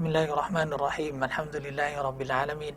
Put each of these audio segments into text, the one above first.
بسم الله الرحمن الرحيم الحمد لله رب العالمين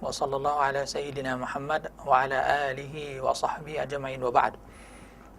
وصلى الله على سيدنا محمد وعلى آله وصحبه أجمعين وبعد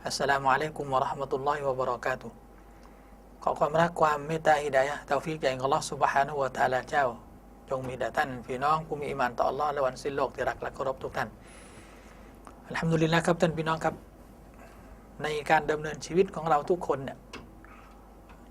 السلام عليكم ورحمة الله وبركاته ขอความรักความเมตตาฮิดายะห์เตาฟิกจากอัลลอฮ์ سبحانه และ تعالى เจ้า จงมีแด่ท่านพี่น้องผู้มีอิมานต่ออัลลอฮ์และวันสิ้นโลกที่รักและเคารพทุกท่านอัลฮัมดุลิลละครับท่านพี่น้องครับ ในการดำเนินชีวิตของเราทุกคนเนี่ย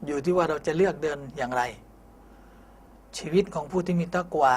อยู่ที่ว่าเราจะเลือกเดินอย่างไร ชีวิตของผู้ที่มีตะกวา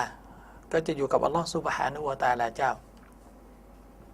ก็จะอยู่กับอัลลอฮ์ซุบฮานุวตาลาเจ้า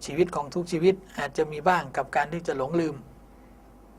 ชีวิตของทุกชีวิตอาจจะมีบ้างกับการที่จะหลงลืม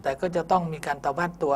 แต่ก็จะต้องมีการตาบัดตัว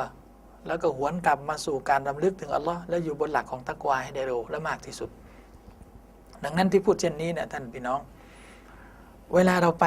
แล้วก็หวนกลับมาสู่การรำลึกถึงอัลลอฮ์และอยู่บนหลักของตะกวาให้ได้เร็วและมากที่สุด ดังนั้นที่พูดเช่นนี้เนี่ยท่านพี่น้อง เวลาเราไป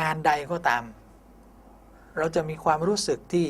งานใดก็ตาม เราจะมีความรู้สึกที่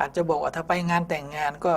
อาจจะบอกว่าถ้าไปงานแต่งงานก็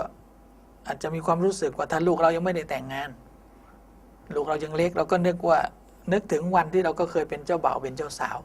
อาจจะมีความรู้สึกว่าถ้าลูกเรายังไม่ได้แต่งงาน ลูกเรายังเล็กเราก็นึกว่านึกถึงวันที่เราก็เคยเป็นเจ้าบ่าวเป็นเจ้าสาว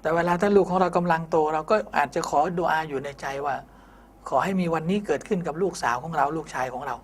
แต่เวลาถ้าลูกของเรากำลังโต เราก็อาจจะขอดูอาอยู่ในใจว่า ขอให้มีวันนี้เกิดขึ้นกับลูกสาวของเราลูกชายของเรา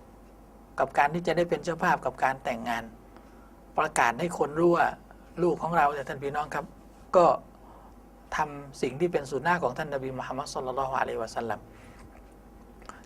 กับการที่จะได้เป็นเจ้าภาพกับการแต่งงาน ประกาศให้คนรู้ว่าลูกของเราแต่ท่านพี่น้องครับ ก็ทำสิ่งที่เป็นสุนนะของท่านนบีมุฮัมมัดสุลลัลฮวอะลัยฮิวะสัลลัม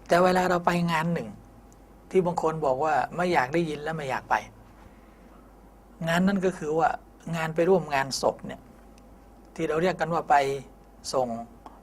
แต่เวลาเราไปงานหนึ่ง ที่บางคนบอกว่าไม่อยากได้ยินและไม่อยากไป งานนั้นก็คือว่างานไปร่วมงานศพเนี่ยที่เราเรียกกันว่าไปส่ง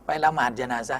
ไปละหมาดยานาซะ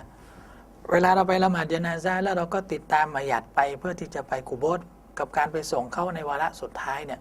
เวลาเราไปละหมาดยานาซะแล้วเราก็ติดตามมาหยัดไปเพื่อที่จะไปกุโบสกับการไปส่งเข้าในวาระสุดท้ายเนี่ย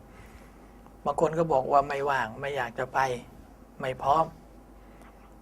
บางคนก็บอกว่าไม่ว่างไม่อยากจะไปไม่พร้อม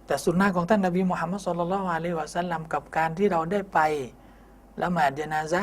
แต่สุนนะของท่านนบีมุฮัมมัดสุลลัลอะลัยฮิวะสัลลัมกับการที่เราได้ไป ละหมาดยานาซะ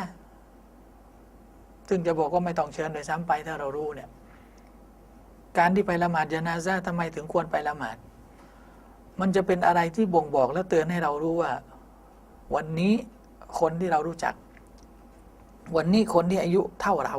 ซึ่งจะบอกว่าไม่ต้องเชิญโดยซ้ำไปถ้าเรารู้เนี่ย การที่ไปละหมาดยานาซะทำไมถึงควรไปละหมาด มันจะเป็นอะไรที่บ่งบอกและเตือนให้เรารู้ว่า วันนี้คนที่เรารู้จัก วันนี้คนที่อายุเท่าเรา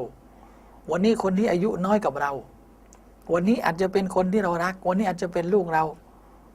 วันนี้คนที่อายุน้อยกับเรา วันนี้อาจจะเป็นคนที่เรารัก วันนี้อาจจะเป็นลูกเรา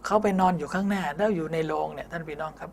เขาไปนอนอยู่ข้างหน้าแล้วอยู่ในโรงเนี่ยท่านพี่น้องครับ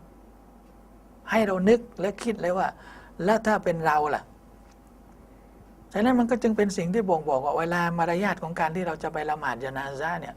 ให้เรานึกและคิดเลยว่า แล้วถ้าเป็นเราล่ะฉะนั้นมันก็จึงเป็นสิ่งที่บ่งบอกว่าเวลามารยาทของการที่เราจะไปละหมาดยานาซาเนี่ย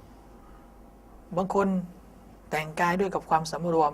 บางคนแต่งกายด้วยกับความสำรวม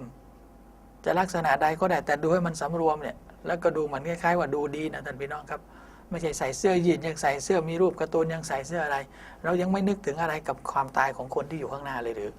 จะลักษณะใดก็ได้แต่ดูให้มันสำรวมเนี่ยแล้วก็ดูเหมือนคล้ายๆว่าดูดีนะท่านพี่น้องครับ ไม่ใช่ใส่เสื้อยีนยังใส่เสื้อมีรูปการ์ตูนยังใส่เสื้ออะไร เรายังไม่นึกถึงอะไรกับความตายของคนที่อยู่ข้างหน้าเลยหรือ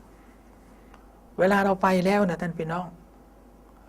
เวลาเราไปแล้วนะท่านพี่น้อง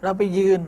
เราไปยืน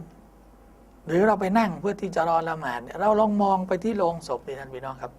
หรือเราไปนั่งเพื่อที่จะรอละหมาดเราลองมองไปที่โลงศพดิท่านพี่น้องครับ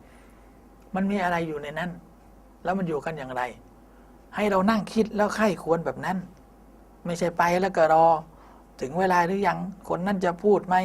มันมีอะไรอยู่ในนั้น แล้วมันอยู่กันอย่างไร ให้เรานั่งคิดแล้วไข้ควรแบบนั้น ไม่ใช่ไปแล้วก็รอ ถึงเวลาหรือยังคนนั้นจะพูดไหม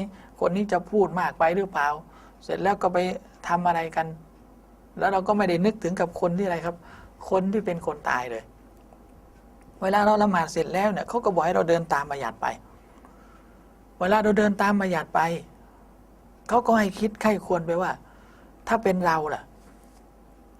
คนนี้จะพูดมากไปหรือเปล่า เสร็จแล้วก็ไปทำอะไรกัน แล้วเราก็ไม่ได้นึกถึงกับคนที่อะไรครับ คนที่เป็นคนตายเลย เวลาเราละหมาดเสร็จแล้วเนี่ยเขาก็บอกให้เราเดินตามมาหยาดไป วลาเราเดินตามมาหยาดไป เขาก็ให้คิดไข้ควรไปว่า ถ้าเป็นเราล่ะ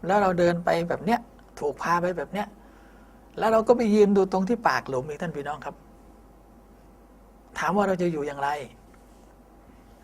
แล้วเราเดินไปแบบเนี้ย ถูกพาไปแบบเนี้ย แล้วเราก็ไปยืนดูตรงที่ปากหลุมอีกท่านพี่น้องครับ ถามว่าเราจะอยู่อย่างไร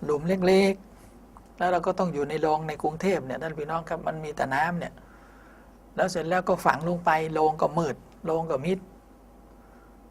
หลุมเล็กๆ แล้วเราก็ต้องอยู่ในโรงในกรุงเทพเนี่ยท่านพี่น้องครับ มันมีแต่น้ำเนี่ย แล้วเสร็จแล้วก็ฝังลงไปโรงก็มืดโรงก็มิด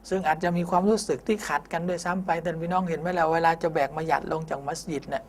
ซึ่งอาจจะมีความรู้สึกที่ขัดกันด้วยซ้ำไปท่านพี่น้องเห็นไหมเราเวลาจะแบกมาหยัดลงจากมัสยิดเนี่ย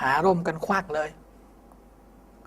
หาร่มกันควักเลย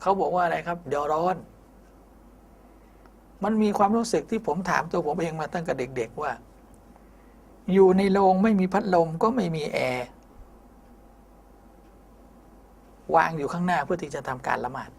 เขาบอกว่าอะไรครับ เดี๋ยวร้อน มันมีความรู้สึกที่ผมถามตัวผมเองมาตั้งแต่เด็ก ๆว่า อยู่ในโรงไม่มีพัดลมก็ไม่มีแอร์วางอยู่ข้างหน้าเพื่อที่จะทำการละหมาด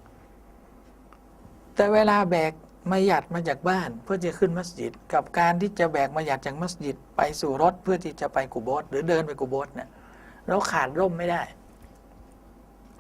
แต่เวลาแบก มาหยัดมาจากบ้านเพื่อจะขึ้นมัสยิด กับการที่จะแบกมาหยัดจากมัสยิดไปสู่รถเพื่อที่จะไปกุโบสหรือเดินไปกุโบสเนี่ยเราขาดร่มไม่ได้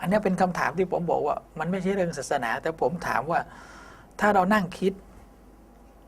อันนี้เป็นคำถามที่ผมบอกว่า มันไม่ใช่เรื่องศาสนา แต่ผมถามว่า ถ้าเรานั่งคิด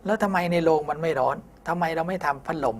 แล้วทำไมในโรงมันไม่ร้อนทำไมเราไม่ทำพัดลม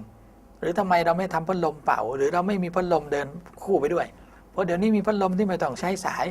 หรือทำไมเราไม่ทำพัดลมเป่า หรือเราไม่มีพัดลมเดินคู่ไปด้วย เพราะเดี๋ยวนี้มีพัดลมที่ไม่ต้องใช้สาย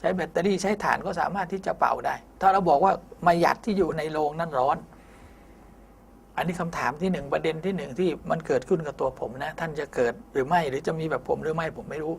ใช้แบตเตอรี่ใช้ถ่านก็สามารถที่จะเป่าได้ ถ้าเราบอกว่ามาหยัดที่อยู่ในโรงนั่นร้อน อันนี้คำถามที่หนึ่งประเด็นที่หนึ่งที่มันเกิดขึ้นกับตัวผมนะ ท่านจะเกิดหรือไม่หรือจะมีแบบผมหรือไม่ผมไม่รู้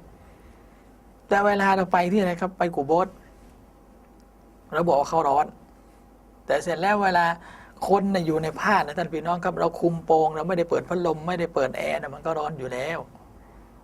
แต่เวลาเราไปที่ไหนครับ ไปกูโบสเราบอกว่าเขาร้อน แต่เสร็จแล้วเวลาคนนะอยู่ในผ้านะท่านพี่น้องครับเราคุมโปงเราไม่ได้เปิดพัดลมไม่ได้เปิดแอร์นะมันก็ร้อนอยู่แล้ว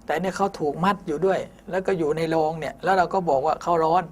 แต่เนี่ยเขาถูกมัดอยู่ด้วย แล้วก็อยู่ในโรงเนี่ย แล้วเราก็บอกว่าเขาร้อน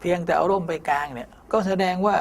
เพียงแต่เอาร่มไปกลางเนี่ย ก็แสดงว่า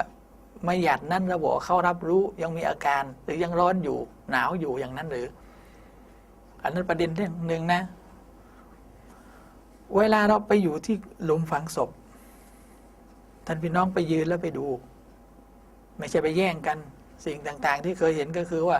ไม่หยัดนั่นราบอกเขารับรู้ยังมีอาการ หรือยังร้อนอยู่หนาวอยู่อย่างนั้นหรือ อันนั้นประเด็นที่หนึ่งนะ เวลาเราไปอยู่ที่หลุมฝังศพท่านพี่น้องไปยืนแล้วไปดู ไม่ใช่ไปแย่งกันสิ่งต่างๆ ที่เคยเห็นก็คือว่า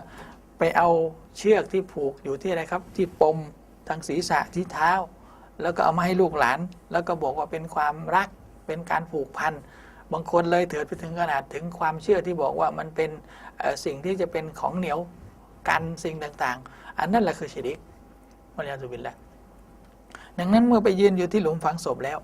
ไปเอาเชือกที่ผูกอยู่ที่อะไรครับ ที่ปม ทางศีรษะที่เท้า แล้วก็เอามาให้ลูกหลาน แล้วก็บอกว่าเป็นความรักเป็นการผูกพันบางคนเลยเถิดไปถึงขนาดถึงความเชื่อที่บอกว่ามันเป็นสิ่งที่จะเป็นของเหนียวกันสิ่งต่างๆ อันนั้นแหละคือชิริกมัลยาสุบินละดังนั้นเมื่อไปยืนอยู่ที่หลุมฝังศพแล้ว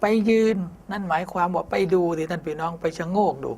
ไปยืนนั่นหมายความว่าไปดูที่ท่านพี่น้องไปชะโงกดู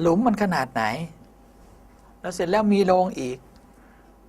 หลุมมันขนาดไหน แล้วเสร็จแล้วมีโลงอีก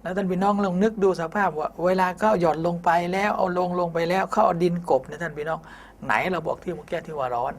แล้วท่านพี่น้องลองนึกดูสภาพว่าเวลาเขาหย่อนลงไปแล้วเอาลงลงไปแล้วเขาเอาดินกบนี่ยท่านพี่น้อง ไหนเราบอกที่มื่อกี้ที่ว่าร้อน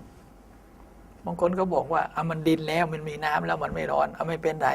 บางคนก็บอกว่าเอามันดินแล้วมันมีน้ำแล้วมันไม่ร้อนเอาไม่เป็นไร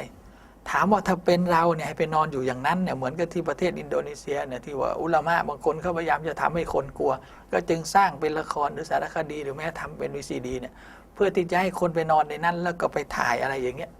ถามว่าถ้าเป็นเราเนี่ยให้ไปนอนอยู่อย่างนั้นเนี่ยเหมือนกับที่ประเทศอินโดนีเซียเนี่ยที่ว่าอุลามะบางคนเขาพยายามจะทำให้คนกลัว ก็จึงสร้างเป็นละครหรือสารคดีหรือแม้ทำเป็นวีซีดีเนี่ยเพื่อที่จะให้คนไปนอนในนั้นแล้วก็ไปถ่ายอะไรอย่างเงี้ย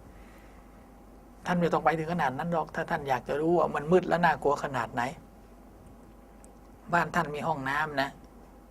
ท่านไม่ต้องไปถึงขนาดนั้นหรอก ถ้าท่านอยากจะรู้ว่ามันมืดและน่ากลัวขนาดไหน บ้านท่านมีห้องน้ำนะ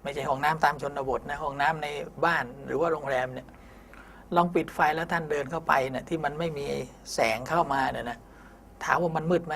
ไม่ใช่ห้องน้ำตามชนบทนะ ห้องน้ำในบ้านหรือว่าโรงแรมเนี่ย ลองปิดไฟแล้วท่านเดินเข้าไปเนี่ยที่มันไม่มีแสงเข้ามาเนี่ยนะ ถามว่ามันมืดไหม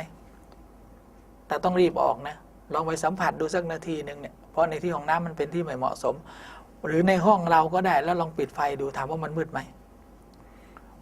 แต่ต้องรีบออกนะ ลองไปสัมผัสดูสักนาทีหนึ่งเนี่ย เพราะในที่ห้องน้ำมันเป็นที่ไม่เหมาะสม หรือในห้องเราก็ได้ แล้วลองปิดไฟดูถามว่ามันมืดไหม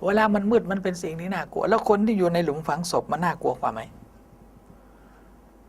เวลามันมืดมันเป็นสิ่งที่น่ากลัว แล้วคนที่อยู่ในหลุมฝังศพมันน่ากลัวกว่าไหม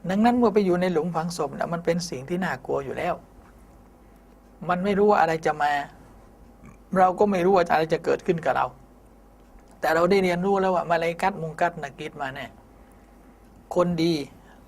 ดังนั้นเมื่อไปอยู่ในหลุมฝังศพเนี่ยมันเป็นสิ่งที่น่ากลัวอยู่แล้ว มันไม่รู้ว่าอะไรจะมา เราก็ไม่รู้ว่าอะไรจะเกิดขึ้นกับเรา แต่เราได้เรียนรู้แล้วว่ามาลายกัดมุงกัดนักกิดมาแน่คนดี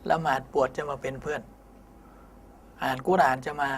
ละหมาดปวดจะมาเป็นเพื่อน อ่านกุรอานจะมา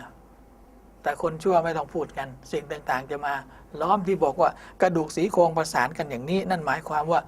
แต่คนชั่วไม่ต้องพูดกัน สิ่งต่างๆ จะมาล้อมที่บอกว่ากระดูกสีโครงประสานกันอย่างนี้ นั่นหมายความว่า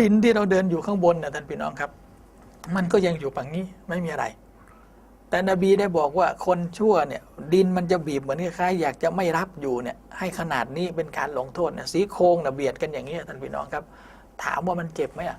ดินที่เราเดินอยู่ข้างบนนะท่านพี่น้องครับ มันก็ยังอยู่ฝั่งนี้ไม่มีอะไร แต่นบีได้บอกว่าคนชั่วเนี่ยดินมันจะบีบเหมือนคล้ายๆอยากจะไม่รับอยู่เนี่ยให้ขนาดนี้เป็นการลงโทษเนี่ยสีโครงนะเบียดกันอย่างนี้ท่านพี่น้องครับ ถามว่ามันเจ็บไหมอะ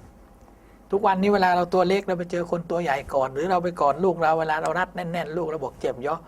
ทุกวันนี้เวลาเราตัวเล็กเราไปเจอคนตัวใหญ่ก่อน หรือเราไปก่อนลูกเราเวลาเรารัดแน่นๆ ลูกเราบอกเจ็บเยอะ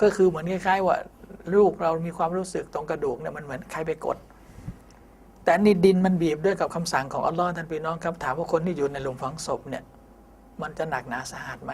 ก็คือเหมือนคล้ายๆว่าลูกเรามีความรู้สึกตรงกระดูกเนี่ยมันเหมือนใครไปกด แต่นี่ดินมันบีบด้วยกับคำสั่งของอัลลอฮ์ท่านพี่น้องครับถามว่าคนที่อยู่ในหลุมฝังศพเนี่ย มันจะหนักหนาสาหัสไหม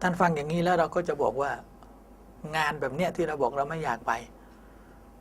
ท่านฟังอย่างนี้แล้วเราก็จะบอกว่างานแบบเนี้ยที่เราบอกเราไม่อยากไป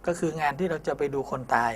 ก็คืองานที่เราจะไปดูคนตาย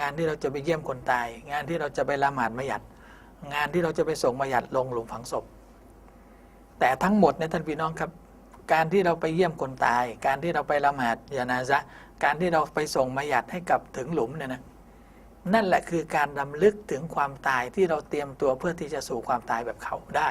งานที่เราจะไปเยี่ยมคนตาย งานที่เราจะไปละหมาดมาหยัด งานที่เราจะไปส่งมาหยัดลงหลุมฝังศพ แต่ทั้งหมดเนี่ยท่านพี่น้องครับ การที่เราไปเยี่ยมคนตาย การที่เราไปละหมาดยานาซะการที่เราไปส่งมาหยัดให้กับถึงหลุมเนี่ยนะนั่นแหละคือการรำลึกถึงความตายที่เราเตรียมตัวเพื่อที่จะสู่ความตายแบบเขาได้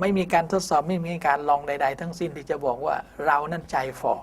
ไม่มีการทดสอบไม่มีการลองใด ๆ ทั้งสิ้นที่จะบอกว่าเรานั่นใจฝ่อ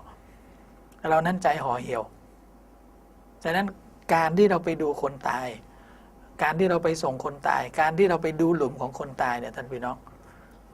เรานั่นใจห่อเหี่ยวฉะนั้นการที่เราไปดูคนตาย การที่เราไปส่งคนตาย การที่เราไปดูหลุมของคนตายเนี่ยท่านพี่น้อง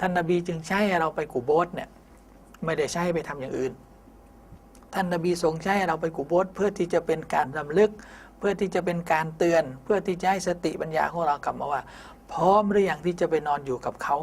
ท่านนบีจึงใช้เราไปกูโบสเนี่ยไม่ได้ใช้ไปทำอย่างอื่น ท่านนบีทรงใช้เราไปกูโบสเพื่อที่จะเป็นการรำลึก เพื่อที่จะเป็นการเตือน เพื่อที่จะให้สติปัญญาของเรากลับมาว่า พร้อมหรือยังที่จะไปนอนอยู่กับเขา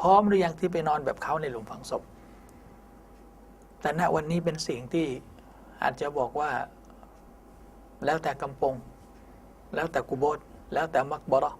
พร้อมหรือยังที่ไปนอนแบบเขาในหลุมฝังศพ แต่ณวันนี้เป็นสิ่งที่อาจจะบอกว่าแล้วแต่กำปง แล้วแต่กุโบสแล้วแต่มักบอรอ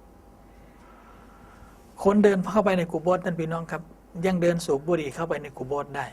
คนเดินเข้าไปในกุโบสท่านพี่น้องครับ ยังเดินสูบบุหรี่เข้าไปในกุโบสได้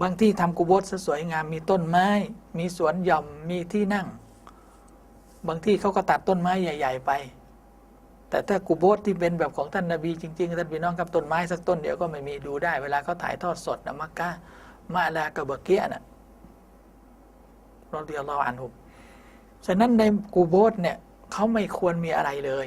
บางที่ทำกุโบสสวยงามมีต้นไม้ มีสวนหย่อมมีที่นั่ง บางที่เขาก็ตัดต้นไม้ใหญ่ ๆ ไป แต่ถ้ากุโบสที่เป็นแบบของท่านนาบีจริงๆท่านพี่น้องครับต้นไม้สักต้นเดียวก็ไม่มีดูได้ เวลาเขาถ่ายทอดสดนะมักกะมาลากะเบเกียนะรอดิยัลลอฮุอันฮุมฉะนั้นในกูโบสเนี่ยเขาไม่ควรมีอะไรเลย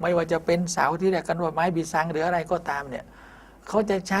ไม่ว่าจะเป็นเสาที่เรียกกันว่าไม้บีซังหรืออะไรก็ตามเนี่ยเขาจะใช้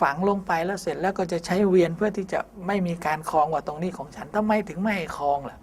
ฝังลงไปแล้วเสร็จแล้วก็จะใช้เวียนเพื่อที่จะไม่มีการคลองว่าตรงนี้ของฉันทำไมถึงไม่ให้คลองล่ะ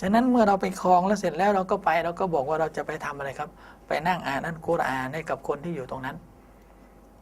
ฉะนั้นเมื่อเราไปคลองแล้วเสร็จแล้วเราก็ไปเราก็บอกว่าเราจะไปทำอะไรครับ ไปนั่งอ่านอันกุรอานให้กับคนที่อยู่ตรงนั้น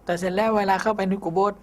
แต่เสร็จแล้วเวลาเข้าไปในกุโบส์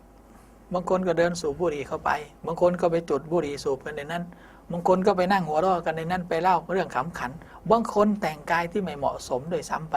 บางคนก็เดินสูบบุหรี่เข้าไป บางคนก็ไปจุดบุหรี่สูบกันในนั้น บางคนก็ไปนั่งหัวเราะกันในนั้นไปเล่าเรื่องขำขัน บางคนแต่งกายที่ไม่เหมาะสมโดยซ้ำไป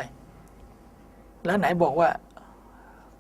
แล้วไหนบอกว่า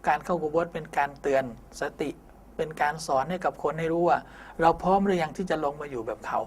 การเข้ากุโบสถ์เป็นการเตือนสติ เป็นการสอนให้กับคนให้รู้ว่า เราพร้อมหรือยังที่จะลงมาอยู่แบบเขา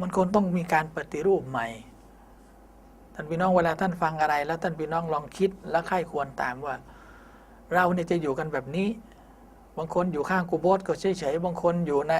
มันคนต้องมีการปฏิรูปใหม่ ท่านพี่น้องเวลาท่านฟังอะไร แล้วท่านพี่น้องลองคิดและใคร่ควรตามว่า เราเนี่ยจะอยู่กันแบบนี้ บางคนอยู่ข้างกูโบสก็เฉยเฉยๆบางคนอยู่ใน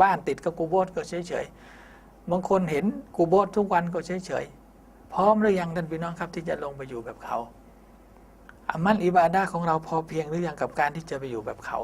บ้านติดกับกูโบสก็เฉยเฉยๆบางคนเห็นกูโบสทุกวันก็เฉยเฉยๆพร้อมหรือยังท่านพี่น้องครับที่จะลงไปอยู่แบบเขาอามัลอิบาดาของเราพอเพียงหรือยังกับการที่จะไปอยู่แบบเขา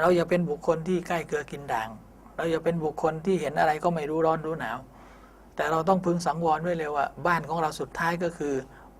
เราอย่าเป็นบุคคลที่ใกล้เกลือกินด่าง เราอย่าเป็นบุคคลที่เห็นอะไรก็ไม่รู้ร้อนรู้หนาว แต่เราต้องพึงสังวรด้วยเลยว่า บ้านของเราสุดท้ายก็คือ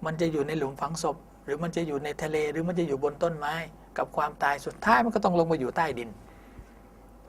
มันจะอยู่ในหลุมฝังศพ หรือมันจะอยู่ในทะเลหรือมันจะอยู่บนต้นไม้ กับความตายสุดท้ายมันก็ต้องลงมาอยู่ใต้ดิน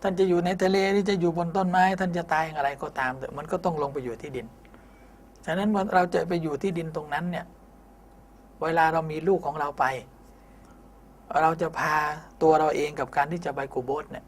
ท่านจะอยู่ในทะเลหรือจะอยู่บนต้นไม้ ท่านจะตายอย่างไรก็ตามแต่มันก็ต้องลงไปอยู่ที่ดิน ฉะนั้นเราจะไปอยู่ที่ดินตรงนั้นเนี่ยเวลาเรามีลูกของเราไป เราจะพาตัวเราเองกับการที่จะไปกูโบสถ์เนี่ย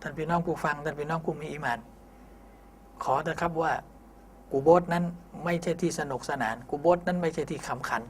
ท่านพี่น้องผู้ฟังท่านพี่น้องผู้มีอิมานขอเถอะครับว่ากูโบสถ์นั้นไม่ใช่ที่สนุกสนานกูโบสถ์นั้นไม่ใช่ที่ขำขัน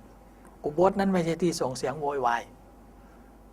กูโบสนั้นไม่ใช่ที่ส่งเสียงโวยวาย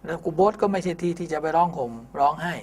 แล้วกูโบสก็ไม่ใช่ที่ที่จะไปร้องห่มร้องไห้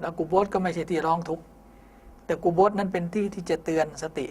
แล้วกูโบสก็ไม่ใช่ที่ร้องทุกข์แต่กูโบสนั้นเป็นที่ที่จะเตือนสติ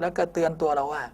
แล้วก็เตือนตัวเราว่า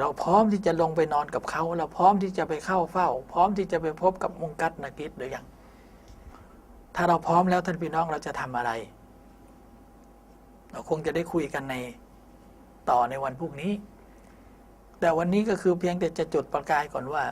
เราพร้อมที่จะลงไปนอนกับเขาเราพร้อมที่จะไปเข้าเฝ้า พร้อมที่จะไปพบกับมุงกัดนากิดหรือยังถ้าเราพร้อมแล้วท่านพี่น้องเราจะทำอะไร เราคงจะได้คุยกันในต่อในวันพรุ่งนี้ แต่วันนี้ก็คือเพียงแต่จะจุดประกายก่อนว่า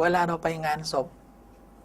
เวลาเราไปงานศพ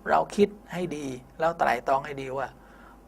เราคิดให้ดีแล้วไตร่ตรองให้ดีว่า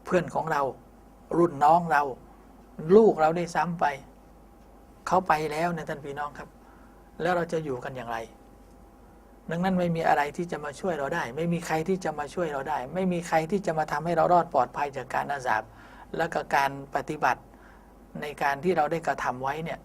เพื่อนของเรา รุ่นน้องเรา ลูกเราได้ซ้ำไป เขาไปแล้วเนี่ยท่านพี่น้องครับ แล้วเราจะอยู่กันอย่างไร ดังนั้นไม่มีอะไรที่จะมาช่วยเราได้ ไม่มีใครที่จะมาช่วยเราได้ ไม่มีใครที่จะมาทำให้เรารอดปลอดภัยจากการอาสาบและก็การปฏิบัติในการที่เราได้กระทำไว้เนี่ย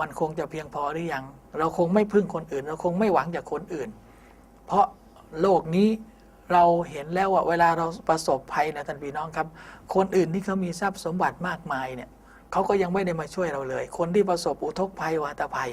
มันคงจะเพียงพอหรือยัง เราคงไม่พึ่งคนอื่น เราคงไม่หวังจากคนอื่น เพราะโลกนี้เราเห็นแล้วว่าเวลาเราประสบภัยนะท่านพี่น้องครับ คนอื่นที่เขามีทรัพย์สมบัติมากมายเนี่ยเขาก็ยังไม่ได้มาช่วยเราเลย คนที่ประสบอุทกภัยวาตภัย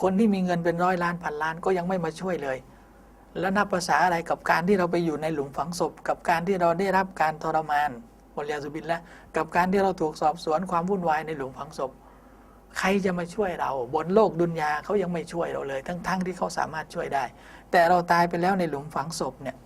คนที่มีเงินเป็นร้อยล้านพันล้านก็ยังไม่มาช่วยเลย แล้วนับภาษาอะไรกับการที่เราไปอยู่ในหลุมฝังศพ กับการที่เราได้รับการทรมานบนยาสุบินและกับการที่เราถูกสอบสวนความวุ่นวายในหลุมฝังศพ ใครจะมาช่วยเราบนโลกดุนยาเขายังไม่ช่วยเราเลย ทั้งๆทที่เขาสามารถช่วยได้ แต่เราตายไปแล้วในหลุมฝังศพเนี่ย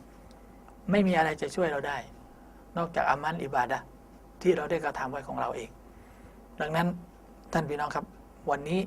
ไม่มีอะไรจะช่วยเราได้ นอกจากอามันอิบาดะที่เราได้กระทำไว้ของเราเอง ดังนั้นท่านพี่น้องครับ วันนี้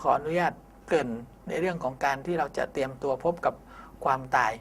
ขออนุญาตเกรินในเรื่องของการที่เราจะเตรียมตัวพบกับความตาย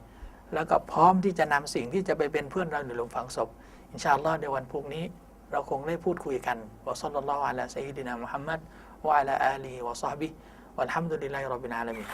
แล้วก็พร้อมที่จะนำสิ่งที่จะไปเป็นเพื่อนเราในหลุมฝังศพอินชาอัลลอฮ์ในวันพรุ่งนี้ เราคงได้พูดคุยกันวะซัลลัลลอฮุอะลาซัยยิดินามุฮัมมัด وعلى آله وصحبه والحمد لله رب العالمين.